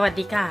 สวัสดีค่ะ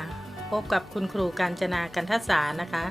พบกับคุณครูการจนากันทศานะคะ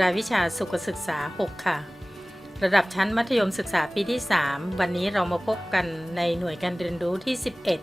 รายวิชาสุขศึกษา 6 ค่ะ ระดับชั้นมัธยมศึกษาปีที่ 3 วันนี้เรามาพบกันในหน่วยการเรียนรู้ที่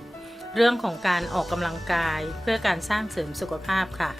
11 เรื่องของการออกกำลังกายเพื่อการสร้างเสริมสุขภาพค่ะ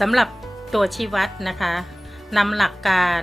สำหรับตัวชี้วัดนะคะนำหลักการ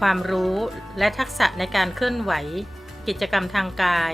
ความรู้และทักษะในการเคลื่อนไหว กิจกรรมทางกาย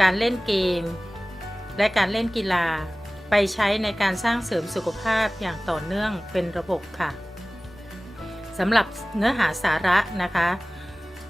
การเล่นเกม และการเล่นกีฬา ไปใช้ในการสร้างเสริมสุขภาพอย่างต่อเนื่องเป็นระบบค่ะสำหรับเนื้อหาสาระนะคะ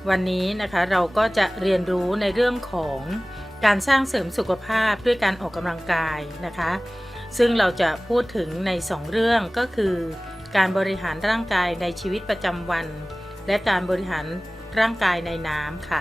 วันนี้นะคะเราก็จะเรียนรู้ในเรื่องของการสร้างเสริมสุขภาพด้วยการออกกำลังกายนะคะ ซึ่งเราจะพูดถึงใน 2 เรื่องก็คือ การบริหารร่างกายในชีวิตประจำวัน และการบริหารร่างกายในน้ำค่ะ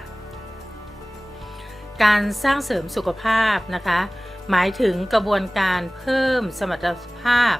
การสร้างเสริมสุขภาพนะคะ หมายถึงกระบวนการเพิ่มสมรรถภาพ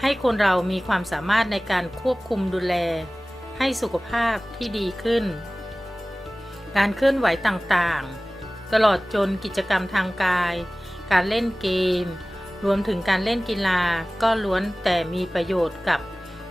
ให้คนเรามีความสามารถในการควบคุมดูแล ให้สุขภาพที่ดีขึ้น การเคลื่อนไหวต่างๆ ตลอดจนกิจกรรมทางกาย การเล่นเกม รวมถึงการเล่นกีฬาก็ล้วนแต่มีประโยชน์กับ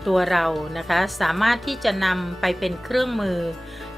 ตัวเรานะคะ สามารถที่จะนำไปเป็นเครื่องมือ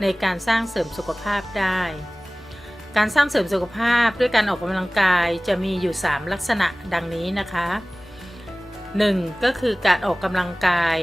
ในการสร้างเสริมสุขภาพได้ การสร้างเสริมสุขภาพด้วยการออกกำลังกายจะมีอยู่ 3 ลักษณะดังนี้นะคะ 1. ก็คือการออกกำลังกาย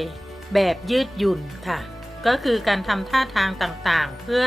แบบยืดหยุ่นค่ะ ก็คือการทำท่าทางต่างๆ เพื่อ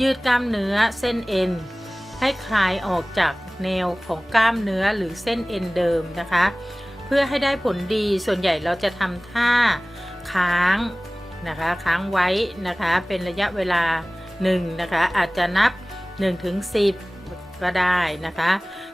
ยืดกล้ามเนื้อเส้นเอ็น ให้คลายออกจากแนวของกล้ามเนื้อหรือเส้นเอ็นเดิมนะคะ เพื่อให้ได้ผลดีส่วนใหญ่เราจะทำท่าค้างนะคะค้างไว้นะคะเป็นระยะเวลา1นะคะอาจจะนับ 1ถึง10ก็ได้นะคะ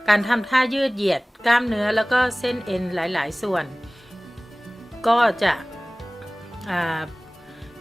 การทำท่ายืดเหยียดกล้ามเนื้อแล้วก็เส้นเอ็นหลาย ๆ ส่วน ก็จะ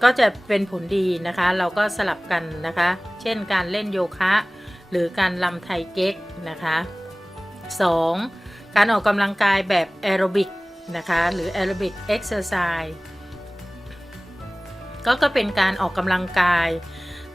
ก็จะเป็นผลดีนะคะ เราก็สลับกันนะคะ เช่นการเล่นโยคะ หรือการลำไทยเก๊กนะคะ 2. การออกกำลังกายแบบแอโรบิกนะคะ หรือแอโรบิกเอ็กซ์เซอร์ไซส์ก็ก็เป็นการออกกำลังกาย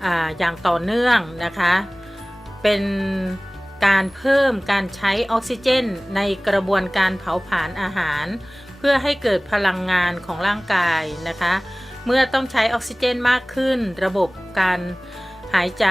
ออย่างต่อเนื่องนะคะ เป็นการเพิ่มการใช้ออกซิเจน ในกระบวนการเผาผลาญอาหาร เพื่อให้เกิดพลังงานของร่างกายนะคะ เมื่อต้องใช้ออกซิเจนมากขึ้น ระบบการหายใจ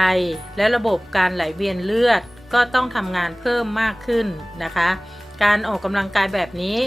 และระบบการไหลเวียนเลือด ก็ต้องทำงานเพิ่มมากขึ้นนะคะ การออกกำลังกายแบบนี้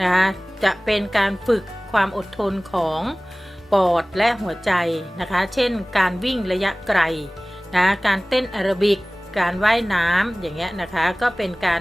นะคะจะเป็นการฝึกความอดทนของปอดและหัวใจนะคะ เช่น การวิ่งระยะไกลนะการเต้นแอโรบิก การว่ายน้ำอย่างเงี้ยนะคะ ก็เป็นการ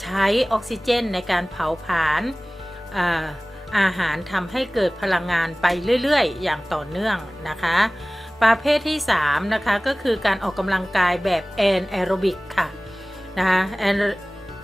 ใช้ออกซิเจนในการเผาผลาญอาอาหารทำให้เกิดพลังงานไปเรื่อยๆ อย่างต่อเนื่องนะคะ ประเภทที่ 3 นะคะ ก็คือการออกกำลังกายแบบแอนแอโรบิกค่ะนะคะแอน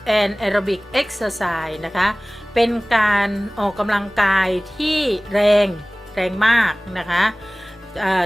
แอนแอโรบิกเอ็กซ์ไซส์นะคะ เป็นการออกกำลังกายที่แรงแรงมากนะคะ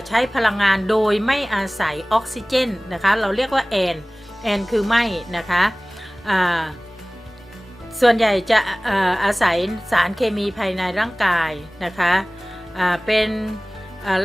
ใช้พลังงานโดยไม่อาศัยออกซิเจนนะคะ เราเรียกว่าแอนแอนคือไม่นะคะส่วนใหญ่จะเอ่อาศัยสารเคมีภายในร่างกายนะคะเป็น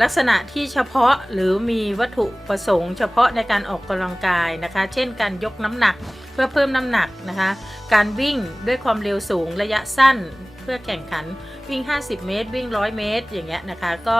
ลักษณะที่เฉพาะหรือมีวัตถุประสงค์เฉพาะในการออกกำลังกายนะคะ เช่นการยกน้ำหนักเพื่อเพิ่มน้ำหนักนะคะ การวิ่งด้วยความเร็วสูงระยะสั้นเพื่อแข่งขันวิ่ง 50 เมตร วิ่ง 100 เมตร อย่างเงี้ยนะคะ ก็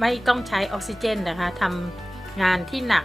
ไม่ต้องใช้ออกซิเจนนะคะทำงานที่หนัก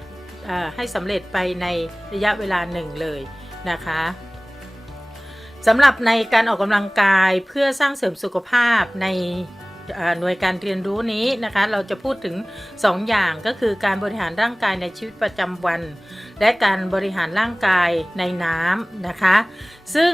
ให้สำเร็จไปในระยะเวลาหนึ่งเลยนะคะสำหรับในการออกกำลังกายเพื่อสร้างเสริมสุขภาพในหน่วยการเรียนรู้นี้นะคะ เราจะพูดถึง 2 อย่างก็คือการบริหารร่างกายในชีวิตประจำวัน และการบริหารร่างกายในน้ำนะคะ ซึ่ง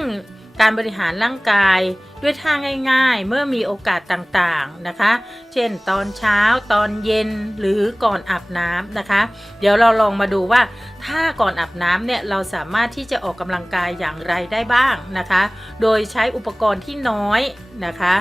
การบริหารร่างกายด้วยท่าง่าย ๆ เมื่อมีโอกาสต่างๆนะคะ เช่นตอนเช้าตอนเย็นหรือก่อนอาบน้ำนะคะ เดี๋ยวเราลองมาดูว่าถ้าก่อนอาบน้ำเนี่ยเราสามารถที่จะออกกำลังกายอย่างไรได้บ้างนะคะ โดยใช้อุปกรณ์ที่น้อยนะคะ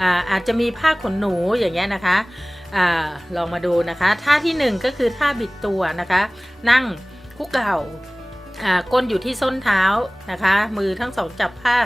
อาอาจจะมีผ้าขนหนูอย่างเงี้ยนะคะอลองมาดูนะคะ ท่าที่หนึ่งก็คือท่าบิดตัวนะคะ นั่งคุกเข่า ก้นอยู่ที่ส้นเท้านะคะ มือทั้งสองจับผ้า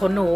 ขนหนู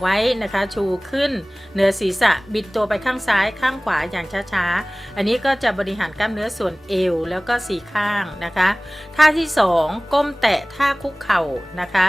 ไว้นะคะชูขึ้นเหนือศีรษะบิดตัวไปข้างซ้ายข้างขวาอย่างช้าๆ อันนี้ก็จะบริหารกล้ามเนื้อส่วนเอวแล้วก็สี่ข้างนะคะท่าที่สองก้มแตะท่าคุกเข่านะคะ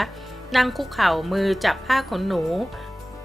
นั่งคุกเข่ามือจับผ้าขนหนู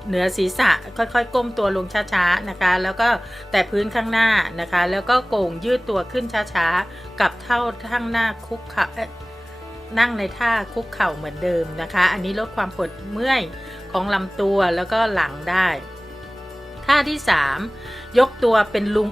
เหนือศีรษะค่อยๆ ก้มตัวลงช้าๆนะคะ แล้วก็แตะพื้นข้างหน้านะคะ แล้วก็โก่งยืดตัวขึ้นช้าๆ กับเท่าข้างหน้าคุกเข่า นั่งในท่าคุกเข่าเหมือนเดิมนะคะ อันนี้ลดความปวดเมื่อยของลำตัวแล้วก็หลังได้ ท่าที่ 3 ยกตัวเป็นลุง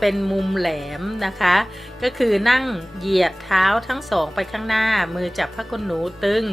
เป็นมุมแหลมนะคะ ก็คือนั่งเหยียดเท้าทั้งสองไปข้างหน้า มือจับผ้าขนหนูตึง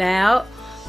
แล้ว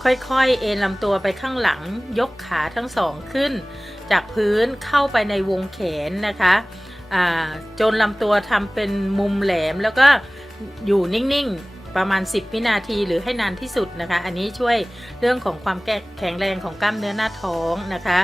ค่อยๆ เอ็นลำตัวไปข้างหลัง ยกขาทั้งสองขึ้น จากพื้นเข้าไปในวงแขนนะคะจนลำตัวทำเป็นมุมแหลมแล้วก็อยู่นิ่ง ๆ ประมาณ 10 วินาทีหรือให้นานที่สุดนะคะ อันนี้ช่วยเรื่องของความแกแข็งแรงของกล้ามเนื้อหน้าท้องนะคะ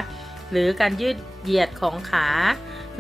หรือการยืดเหยียดของขา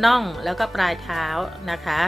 น่องแล้วก็ปลายเท้านะคะ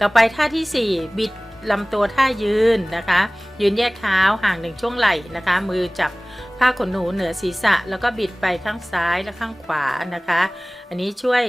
ต่อไปท่าทีสี่ 4 บิดลำตัวท่ายืนนะคะ ยืนแยกเท้าห่างหนึ่งช่วงไหล่นะคะ มือจับผ้าขนหนูเหนือศีรษะ แล้วก็บิดไปข้างซ้ายและข้างขวานะคะ อันนี้ช่วย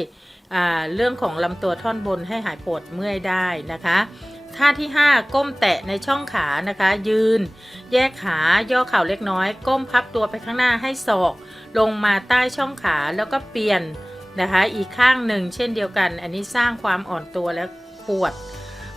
เรื่องของลำตัวท่อนบนให้หายปวดเมื่อยได้นะคะ ท่าที่ 5 ก้มแตะในช่องขานะคะ ยืน แยกขาย่อเข่าเล็กน้อย ก้มพับตัวไปข้างหน้าให้ศอก ลงมาใต้ช่องขาแล้วก็เปลี่ยนนะคะ อีกข้างหนึ่งเช่นเดียวกัน อันนี้สร้างความอ่อนตัวและปวด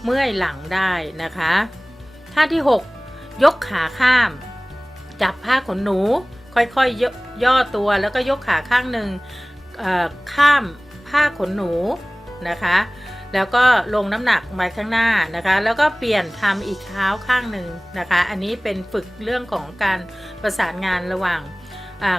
เมื่อยหลังได้นะคะท่าที่ 6 ยกขาข้าม จับผ้าขนหนู ค่อยๆยย่อตัวแล้วก็ยกขาข้างหนึ่งข้ามผ้าขนหนูนะคะ แล้วก็ลงน้ำหนักมาข้างหน้านะคะ แล้วก็เปลี่ยนทำอีกเท้าข้างหนึ่งนะคะ อันนี้เป็นฝึกเรื่องของการประสานงานระหว่าง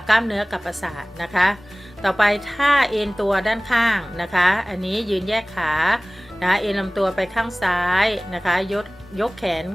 กล้ามเนื้อกับประสาทนะคะ ต่อไปท่าเอ็นตัวด้านข้างนะคะ อันนี้ยืนแยกขานะเอ็นลำตัวไปข้างซ้ายนะคะยกยกแขน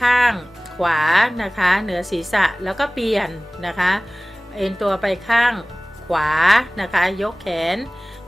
ข้างขวานะคะ เหนือศีรษะแล้วก็เปลี่ยนนะคะ เอ็นตัวไปข้างขวานะคะ ยกแขน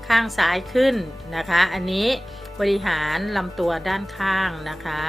ข้างซ้ายขึ้นนะคะ อันนี้ บริหารลำตัวด้านข้างนะคะ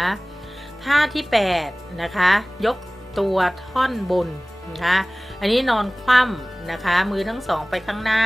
ท่าที่8นะคะยกตัวท่อนบนนะคะอันนี้นอนคว่ำนะคะ มือทั้งสองไปข้างหน้า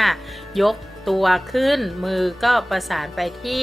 ยกตัวขึ้น มือก็ประสานไปที่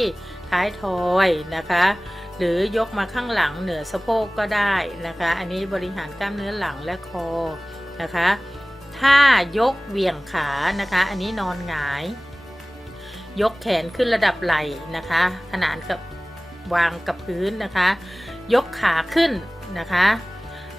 ท้ายทอยนะคะ หรือยกมาข้างหลังเหนือสะโพกก็ได้นะคะ อันนี้บริหารกล้ามเนื้อหลังและคอนะคะ ถ้ายกเหวี่ยงขานะคะ อันนี้นอนหงาย ยกแขนขึ้นระดับไหล่นะคะ ขนานกับวางกับพื้นนะคะ ยกขาขึ้นนะคะ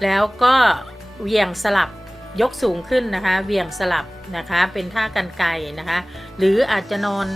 แล้วก็เวียงสลับยกสูงขึ้นนะคะ เวียงสลับนะคะ เป็นท่ากันไกรนะคะ หรืออาจจะนอน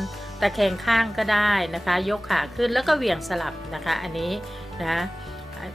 ตะแคงข้างก็ได้นะคะ ยกขาขึ้นแล้วก็เวียงสลับนะคะ อันนี้นะ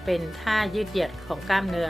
เป็นท่ายืดเหยียดของกล้ามเนื้อ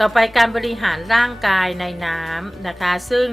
ต่อไปการบริหารร่างกายในน้ำนะคะ ซึ่ง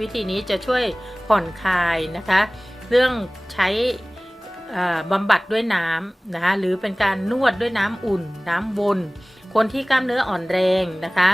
วิธีนี้จะช่วยผ่อนคลายนะคะ เรื่องใช้บำบัดด้วยน้ำนะคะหรือเป็นการนวดด้วยน้ำอุ่น น้ำวนคนที่กล้ามเนื้ออ่อนแรงนะคะ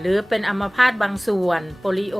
หรือเป็นอัมพาตบางส่วนโปลิโอ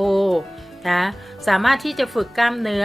นะสามารถที่จะฝึกกล้ามเนื้อ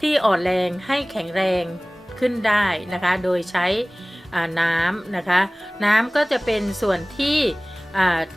ที่อ่อนแรงให้แข็งแรงขึ้นได้นะคะ โดยใช้น้ำนะคะ น้ำก็จะเป็นส่วนที่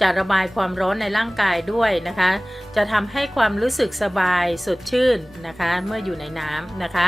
จะระบายความร้อนในร่างกายด้วยนะคะ จะทำให้ความรู้สึกสบายสดชื่นนะคะเมื่ออยู่ในน้ำนะคะ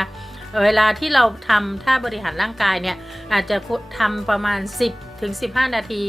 เวลาที่เราทำท่าบริหารร่างกายเนี่ยอาจจะทำประมาณ 10ถึง15 นาที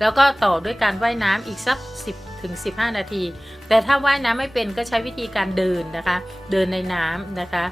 แล้วก็ต่อด้วยการว่ายน้ำอีกสัก 10ถึง 15 นาที แต่ถ้าว่ายน้ำไม่เป็นก็ใช้วิธีการเดินนะคะ เดินในน้ำนะคะ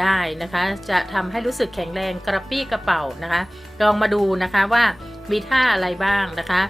ได้นะคะ จะทำให้รู้สึกแข็งแรงกระปี้กระเป๋านะคะ ลองมาดูนะคะว่ามีท่าอะไรบ้างนะคะ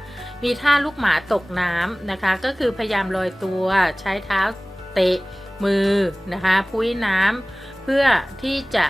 มีท่าลูกหมาตกน้ำนะคะ ก็คือพยายามลอยตัวใช้เท้าเตะมือนะคะพุ้ยน้ำเพื่อที่จะ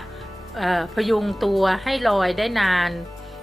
พยุงตัวให้ลอยได้นาน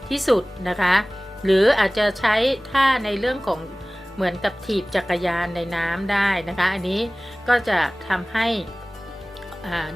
ที่สุดนะคะ หรืออาจจะใช้ท่าในเรื่องของเหมือนกับถีบจักรยานในน้ำได้นะคะ อันนี้ก็จะทำให้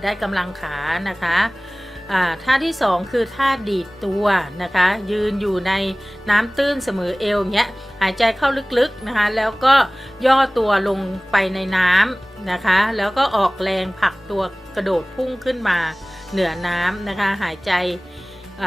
ได้กำลังขานะคะท่าที่สองคือท่าดีดตัวนะคะ ยืนอยู่ในน้ำตื้นเสมอเอวเงี้ยหายใจเข้าลึกๆนะคะ แล้วก็ย่อตัวลงไปในน้ำนะคะ แล้วก็ออกแรงผลักตัวกระโดดพุ่งขึ้นมาเหนือน้ำนะคะ หายใจอ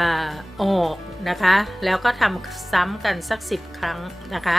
ออกนะคะ แล้วก็ทำซ้ำกันสัก 10 ครั้งนะคะ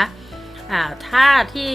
ท่าที่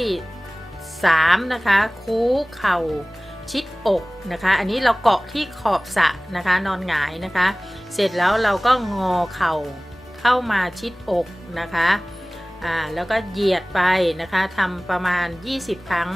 3 นะคะ คูเข่า ชิดอกนะคะ อันนี้เราเกาะที่ขอบสะนะคะ นอนหงายนะคะ เสร็จแล้วเราก็งอเข่าเข้ามาชิดอกนะคะอ่าแล้วก็เหยียดไปนะคะทำประมาณ 20 ครั้ง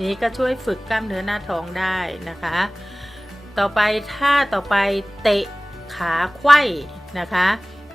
นี้ก็ช่วยฝึกกล้ามเนื้อหน้าท้องได้นะคะ ต่อไปท่าต่อไปเตะขาไขว้นะคะ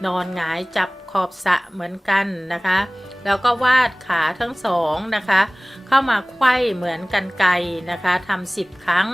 นอนหงายจับขอบสะเหมือนกันนะคะ แล้วก็วาดขาทั้งสองนะคะ เข้ามาไขว้เหมือนกันไกรนะคะทำสิบครั้ง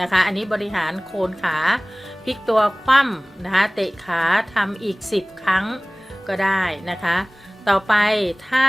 นะคะ อันนี้บริหารโคนขาพลิกตัวคว่ำนะคะ เตะขาทำอีก 10 ครั้งก็ได้นะคะ ต่อไปถ้า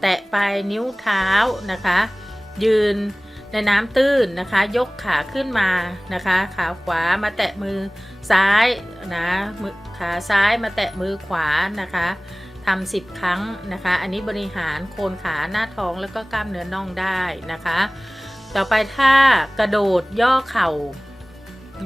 แตะปลายนิ้วเท้านะคะ ยืนในน้ำตื้นนะคะ ยกขาขึ้นมานะคะ ขาขวามาแตะมือซ้ายนะมือขาซ้ายมาแตะมือขวานะคะ ทำสิบครั้งนะคะ อันนี้บริหารโคนขาหน้าท้องแล้วก็กล้ามเนื้อน่องได้นะคะ ต่อไปถ้ากระโดดย่อเข่า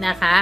นะคะ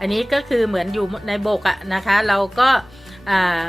อันนี้ก็คือเหมือนอยู่ในบกอะนะคะ เราก็า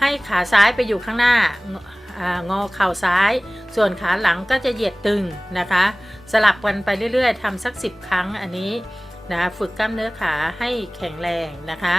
ให้ขาซ้ายไปอยู่ข้างหน้างอ่างอเข่าซ้าย ส่วนขาหลังก็จะเหยียดตึงนะคะ สลับกันไปเรื่อยๆทำสัก 10 ครั้งอันนี้นะฝึกกล้ามเนื้อขาให้แข็งแรงนะคะ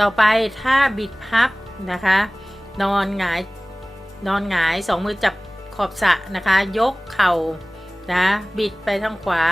ต่อไปถ้าบิดพับนะคะ นอนหงายนอนหงายสองมือจับขอบสะนะคะ ยกเข่านะบิดไปทางขวา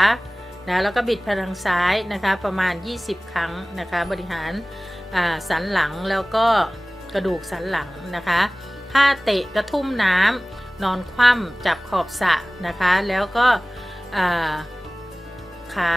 นะแล้วก็บิดไปทางซ้ายนะคะประมาณ 20 ครั้งนะคะ บริหารสันหลังแล้วก็กระดูกสันหลังนะคะถ้าเตะกระทุ่มน้ำนอนคว่ำจับขอบสะนะคะ แล้วก็ขา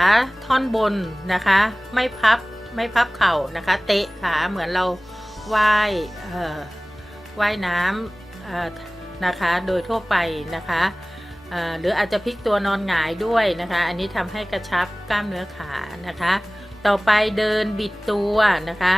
ท่อนบนนะคะ ไม่พับไม่พับเข่านะคะ เตะขาเหมือนเราว่าย ว่ายน้ำนะคะโดยทั่วไปนะคะหรืออาจจะพลิกตัวนอนหงายด้วยนะคะ อันนี้ทำให้กระชับกล้ามเนื้อขานะคะ ต่อไปเดินบิดตัวนะคะ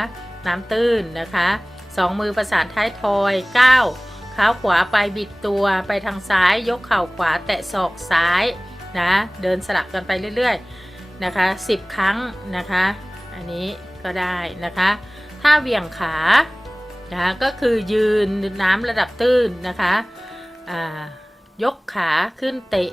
น้ำตื้นนะคะสองมือประสานท้ายทอยก้าวเท้าขวาไปบิดตัวไปทางซ้ายยกเข่าขวาแตะศอกซ้ายนะเดินสลับกันไปเรื่อยๆนะคะ 10 ครั้งนะคะ อันนี้ก็ได้นะคะ ถ้าเวี่ยงขา นะคะก็คือยืนน้ำระดับตื้นนะคะยกขาขึ้นเตะ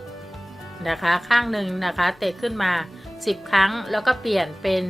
นะคะข้างหนึ่งนะคะเตะขึ้นมา 10 ครั้ง แล้วก็เปลี่ยนเป็น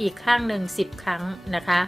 อีกข้างหนึ่ง10 ครั้งนะคะ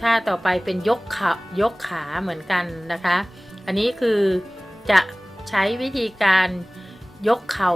ถ้าต่อไปเป็นยกขายกขาเหมือนกันนะคะ อันนี้คือจะใช้วิธีการยกเข่า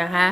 นะคะ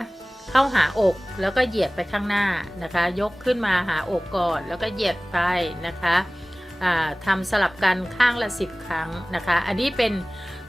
เข้าหาอกแล้วก็เหยียดไปข้างหน้านะคะ ยกขึ้นมาหาอกก่อนแล้วก็เหยียดไปนะคะ ทำสลับกันข้างละ 10 ครั้งนะคะ อันนี้เป็น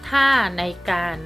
ท่าในการ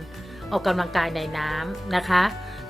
ออกกำลังกายในน้ำนะคะ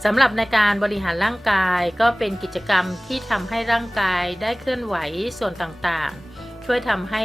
สำหรับในการบริหารร่างกายก็เป็นกิจกรรมที่ทำให้ร่างกายได้เคลื่อนไหวส่วนต่างๆ ช่วยทำให้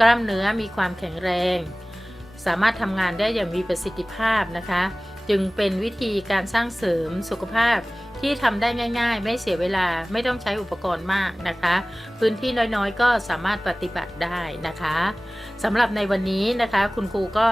กล้ามเนื้อมีความแข็งแรง สามารถทำงานได้อย่างมีประสิทธิภาพนะคะ จึงเป็นวิธีการสร้างเสริมสุขภาพ ที่ทำได้ง่าย ๆ ไม่เสียเวลาไม่ต้องใช้อุปกรณ์มากนะคะ พื้นที่น้อยๆ ก็สามารถปฏิบัติได้นะคะสำหรับในวันนี้นะคะ คุณครูก็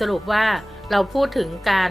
สรุปว่าเราพูดถึงการ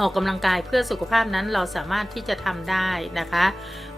ออกกำลังกายเพื่อสุขภาพนั้นเราสามารถที่จะทำได้นะคะ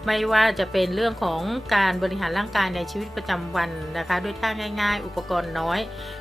ไม่ว่าจะเป็นเรื่องของการบริหารร่างกายในชีวิตประจำวันนะคะ ด้วยท่าง่าย ๆ อุปกรณ์น้อย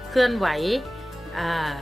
เคลื่อนไหวอ่า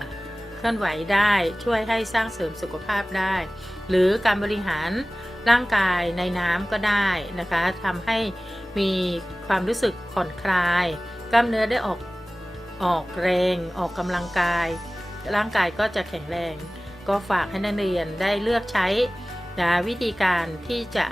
เคลื่อนไหวได้ช่วยให้สร้างเสริมสุขภาพได้ หรือการบริหารร่างกายในน้ำก็ได้นะคะทำให้มีความรู้สึกผ่อนคลาย กล้ามเนื้อได้ออกออกแรงออกกำลังกาย ร่างกายก็จะแข็งแรง ก็ฝากให้นักเรียนได้เลือกใช้นะวิธีการที่จะ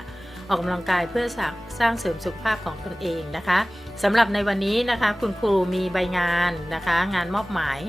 ออกกำลังกายเพื่อสร้างสร้างเสริมสุขภาพของตนเองนะคะสำหรับในวันนี้นะคะคุณครูมีใบงานนะคะ งานมอบหมาย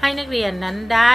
ให้นักเรียนนั้นได้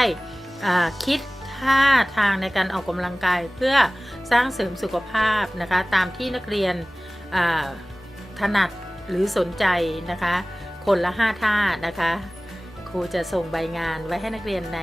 คิดท่าทางในการออกกำลังกายเพื่อสร้างเสริมสุขภาพนะคะตามที่นักเรียนถนัดหรือสนใจนะคะ คนละ 5 ท่านะคะ ครูจะส่งใบงานไว้ให้นักเรียนใน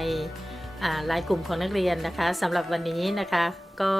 อ่ารายกลุ่มของนักเรียนนะคะสำหรับวันนี้นะคะ ก็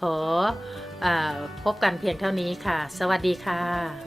ขออพบกันเพียงเท่านี้ค่ะ สวัสดีค่ะ